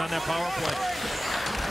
on that power play.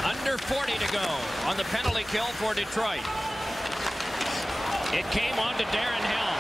Under 40 to go on the penalty kill for Detroit. It came on to Darren Helm.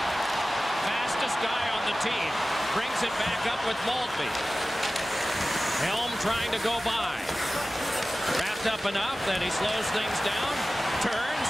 Fastest guy on the team. Brings it back up with Maltby. Helm trying to go by. Wrapped up enough that he slows things down. Turns,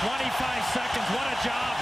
25 seconds. What a job.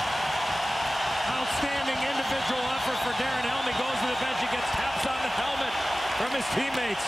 Outstanding individual effort for Darren Helm. He goes to the bench. He gets taps on the helmet from his teammates.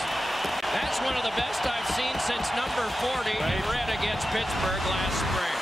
That's one of the best I've seen since number 40 in red against Pittsburgh last spring.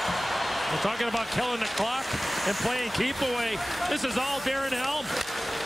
We're talking about killing the clock and playing keep away. This is all Darren Helm.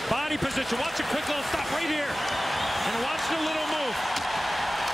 Body position. Watch a quick little stop right here. And watch the little move.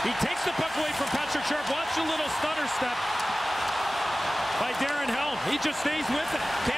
He takes the puck away from Patrick Sharp. Watch the little stutter step by Darren Helm. He just stays with it. Campbell's